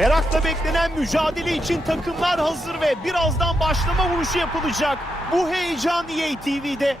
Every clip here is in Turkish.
Merakla beklenen mücadele için takımlar hazır ve birazdan başlama vuruşu yapılacak. Bu heyecan EA TV'de.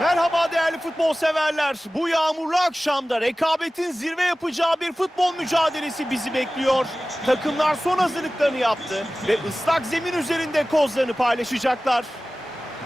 Merhaba değerli futbol severler. Bu yağmurlu akşamda rekabetin zirve yapacağı bir futbol mücadelesi bizi bekliyor. Takımlar son hazırlıklarını yaptı ve ıslak zemin üzerinde kozlarını paylaşacaklar.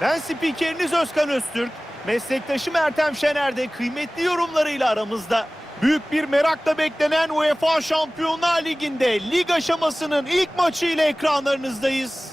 Ben spikeriniz Özkan Öztürk. Meslektaşım Ertem Şener de kıymetli yorumlarıyla aramızda. Büyük bir merakla beklenen UEFA Şampiyonlar Ligi'nde lig aşamasının ilk maçı ile ekranlarınızdayız.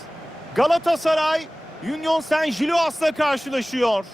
Galatasaray, Union Saint-Gilloas'la karşılaşıyor.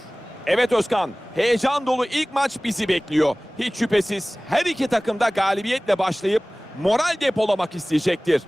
Evet Özkan, heyecan dolu ilk maç bizi bekliyor. Hiç şüphesiz her iki takım da galibiyetle başlayıp moral depolamak isteyecektir.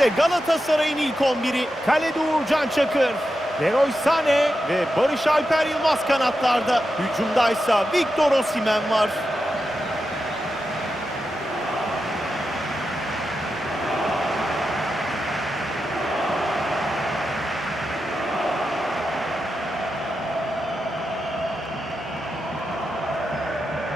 İşte Galatasaray'ın ilk 11'i. Kalede Uğurcan Çakır. Leroy Sané ve Barış Alper Yılmaz kanatlarda. Hücumdaysa Victor Osimhen var.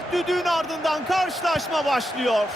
İlk düdüğün ardından karşılaşma başlıyor.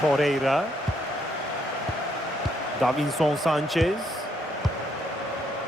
Torreira. Davinson Sanchez.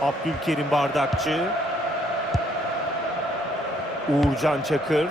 Abdülkerim Bardakçı. Uğurcan Çakır.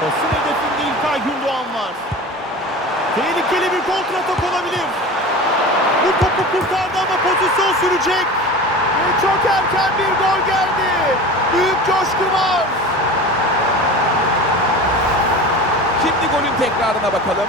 Pasın hedefinde İlkay Gündoğan var. Bir kontratak olabilir. Bu topu kurtardı ama pozisyon sürecek. Ve çok erken bir gol geldi. Büyük coşku var. Şimdi golün tekrarına bakalım.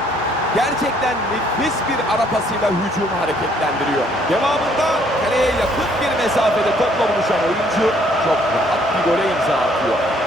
Gerçekten nefis bir arapasıyla hücumu hareketlendiriyor. Devamında kaleye yakın bir mesafede topla buluşan oyuncu çok rahat bir gole imza atıyor.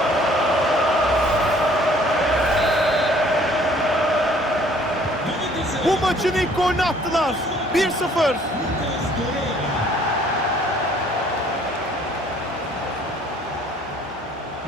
Maçın ilk golünü attılar. 1-0.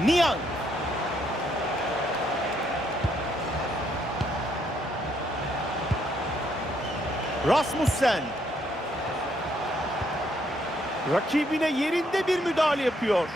Niang. Rasmussen. Rakibine yerinde bir müdahale yapıyor.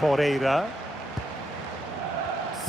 Torreira.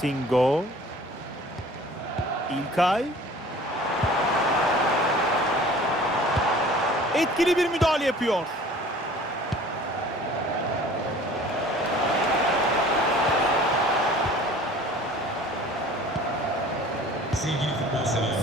Singo. İlkay. Etkili bir müdahale yapıyor.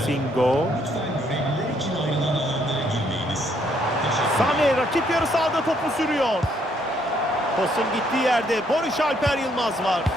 Singo. Sane rakip yarı sahada topu sürüyor. Pasın gittiği yerde Barış Alper Yılmaz var.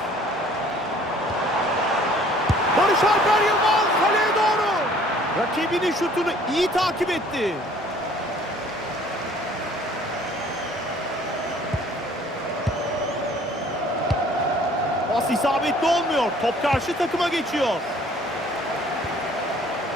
Barış Alper Yılmaz kaleye doğru. Rakibinin şutunu iyi takip etti. Pas isabetli olmuyor. Top karşı takıma geçiyor.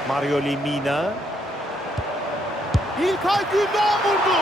Mario Lemina. İlkay Gündoğan vurdu.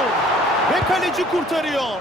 Ve kaleci kurtarıyor.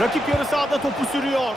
Rakip yarı sahada topu sürüyor.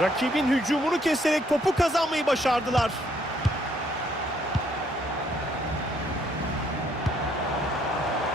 Rakibin hücumunu keserek topu kazanmayı başardılar.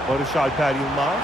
Barış Alper Yılmaz.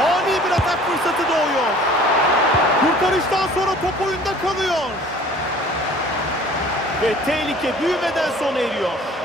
Ani bir atak fırsatı doğuyor. Kurtarıştan sonra top oyunda kalıyor. Ve tehlike büyümeden sona eriyor.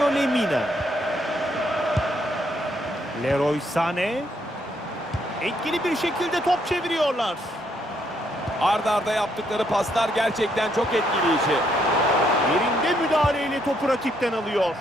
Mario Lemina. Leroy Sané. Etkili bir şekilde top çeviriyorlar. Arda arda yaptıkları paslar gerçekten çok etkileyici. Yerinde müdahaleyle topu rakipten alıyor.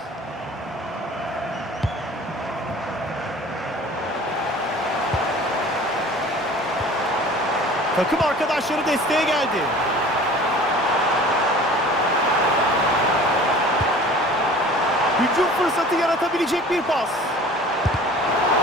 Takım arkadaşları desteğe geldi. Hücum fırsatı yaratabilecek bir pas.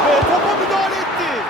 Ve topa müdahale etti.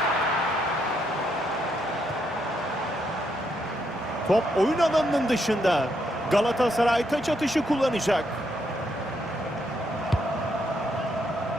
Top oyun alanının dışında. Galatasaray taç atışı kullanacak.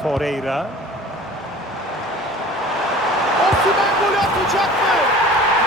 Torreira. Osimhen golü atacak mı?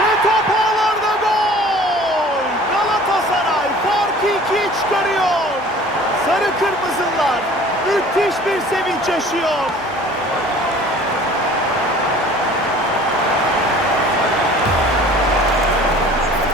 Ve top ağlarda gol! Galatasaray farkı ikiye çıkarıyor. Sarı kırmızılar bir sevinç yaşıyor.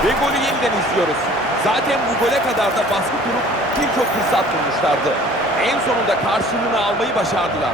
Ve golü yeniden izliyoruz. Zaten bu gole kadar da baskı kurup birçok fırsat bulmuşlardı. En sonunda karşılığını almayı başardılar.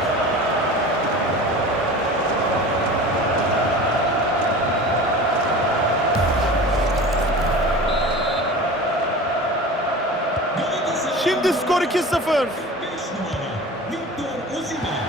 Şimdi skor 2-0. 5 numara Victor Osimhen.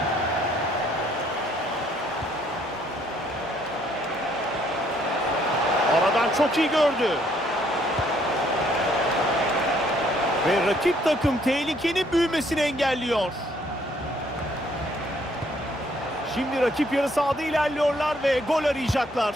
Aradan çok iyi gördü. Ve rakip takım tehlikenin büyümesini engelliyor. Şimdi rakip yarı sahada ilerliyorlar ve gol arayacaklar.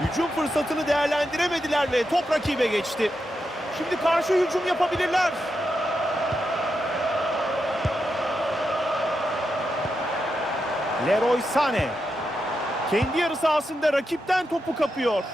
Hücum fırsatını değerlendiremediler ve top rakibe geçti. Şimdi karşı hücum yapabilirler. Leroy Sané kendi yarı sahasında rakipten topu kapıyor.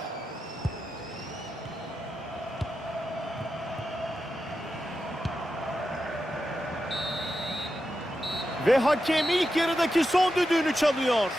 Ve hakem ilk yarıdaki son düdüğünü çalıyor.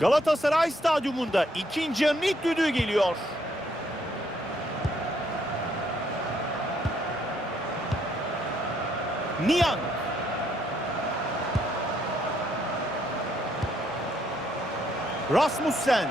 Galatasaray Stadyumunda ikinci yarının düdüğü geliyor. Niang. Rasmussen.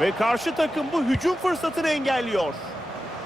Ve karşı takım bu hücum fırsatını engelliyor.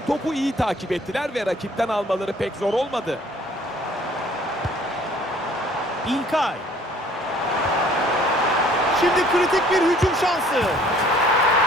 Topu iyi takip ettiler ve rakipten almaları pek zor olmadı. İlkay. Şimdi kritik bir hücum şansı.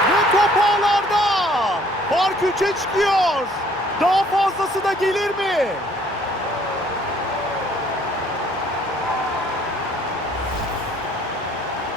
Ve top ağlarda. Fark 3'e çıkıyor. Daha fazlası da gelir mi?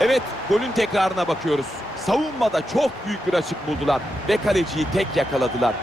Evet, golün tekrarına bakıyoruz. Savunmada çok büyük bir açık buldular ve kaleciyi tek yakaladılar.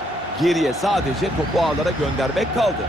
Geriye sadece topu ağlara göndermek kaldı.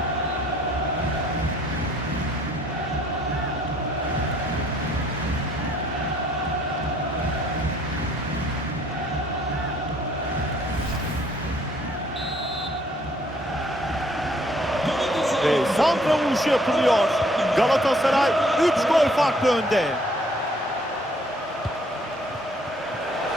Ve santra vuruşu yapılıyor. Galatasaray 3 gol farklı önde.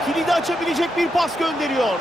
Kilidi açabilecek bir pas gönderiyor.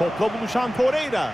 Topla buluşan Torreira.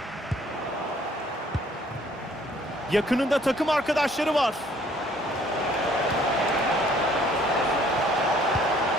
Yakınında takım arkadaşları var.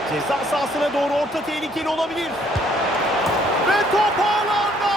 Ceza sahasına doğru orta tehlikeli olabilir. Ve top ağlarda.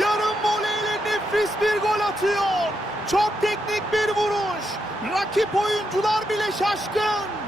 Yarım voleyle nefis bir gol atıyor. Çok teknik bir vuruş. Rakip oyuncular bile şaşkın.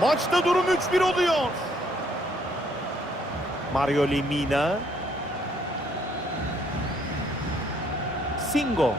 Maçta durum 3-1 oluyor. Mario Lemina. Singo.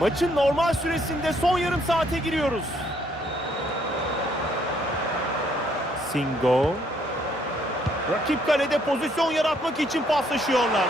Maçın normal süresinde son yarım saate giriyoruz. Singo. Rakip kalede pozisyon yaratmak için paslaşıyorlar.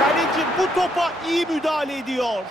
Kaleci bu topa iyi müdahale ediyor.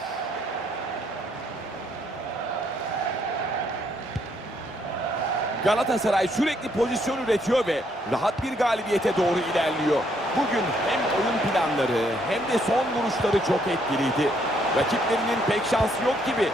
Galatasaray sürekli pozisyon üretiyor ve rahat bir galibiyete doğru ilerliyor. Bugün hem oyun planları hem de son vuruşları çok etkiliydi. Rakiplerinin pek şansı yok gibi.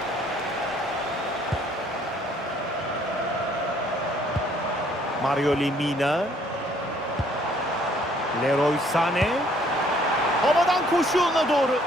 Mario Lemina. Leroy Sané. Havadan koşu yoluna doğru.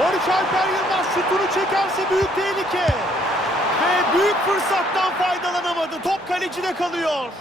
Barış Alper Yılmaz şutunu çekerse büyük tehlike. Ve büyük fırsattan faydalanamadı. Top kalecide kalıyor.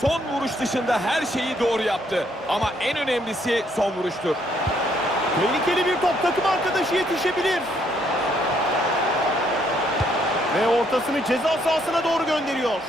Son vuruş dışında her şeyi doğru yaptı. Ama en önemlisi son vuruştur. Tehlikeli bir top takım arkadaşı yetişebilir. Ve ortasını ceza sahasına doğru gönderiyor.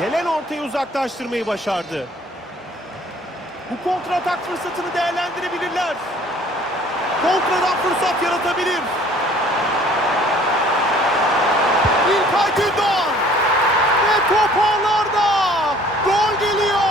Gelen ortayı uzaklaştırmayı başardı. Bu kontratak fırsatını değerlendirebilirler. Kontradan fırsat yaratabilir. İlkay Gündoğan. Ve top ağlarda. Gol geliyor.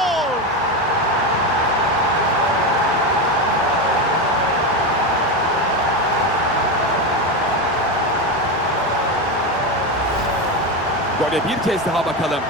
Gole bir kez daha bakalım.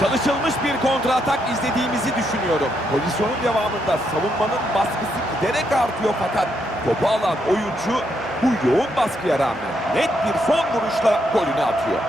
Çalışılmış bir kontratak izlediğimizi düşünüyorum. Pozisyonun devamında savunmanın baskısı giderek artıyor fakat topu alan oyuncu bu yoğun baskıya rağmen net bir son vuruşla golünü atıyor.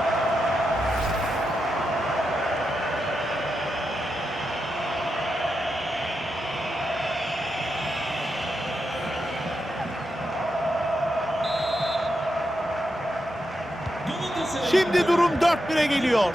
Şimdi durum 4-1'e geliyor.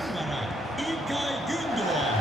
İlkay Gündoğan.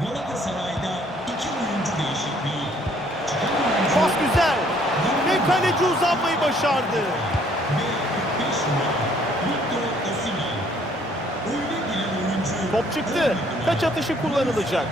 Galatasaray'da iki oyuncu değişikliği. Çıkan oyuncu Pas güzel. Ve kaleci uzanmayı başardı. ve 45 numara Victor Osimhen. Oyuna giren oyuncu Top çıktı. Kaç atışı kullanılacak.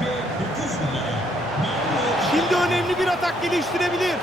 ve 9 numara Mario Şimdi önemli bir atak geliştirebilir.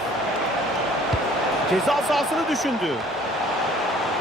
Ceza sahasını düşündü.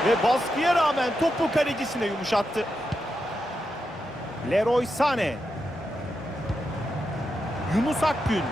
Ve baskıya rağmen topu kalecisine yumuşattı. Leroy Sané. Yunus Akgün.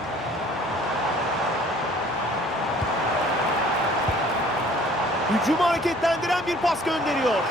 Hücumu hareketlendiren bir pas gönderiyor.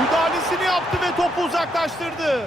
Müdahalesini yaptı ve topu uzaklaştırdı.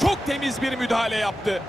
Çok temiz bir müdahale yaptı.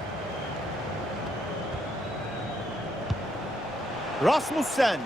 Rasmussen.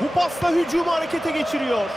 Bu pasla hücumu harekete geçiriyor.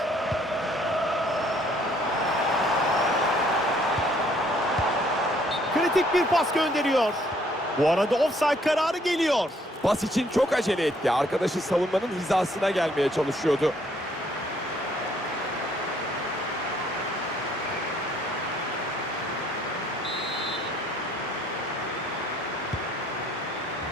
Kritik bir pas gönderiyor. Bu arada offside kararı geliyor. Pas için çok acele etti. Arkadaşı savunmanın hizasına gelmeye çalışıyordu.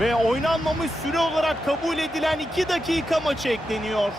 Ve oynanmamış süre olarak kabul edilen 2 dakika maçı ekleniyor.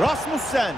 Rasmussen.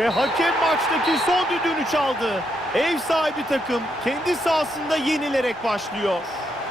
Ve hakem maçtaki son düdüğünü çaldı. Ev sahibi takım kendi sahasında yenilerek başlıyor.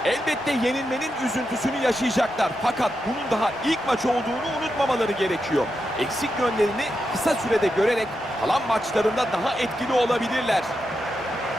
Elbette yenilmenin üzüntüsünü yaşayacaklar. Fakat bunun daha ilk maç olduğunu unutmamaları gerekiyor. Eksik yönlerini kısa sürede görerek kalan maçlarında daha etkili olabilirler.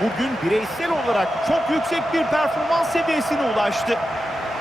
Bugün bireysel olarak çok yüksek bir performans seviyesine ulaştı.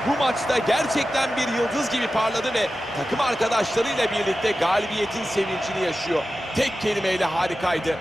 Bu maçta gerçekten bir yıldız gibi parladı ve takım arkadaşlarıyla birlikte galibiyetin sevincini yaşıyor. Tek kelimeyle harikaydı.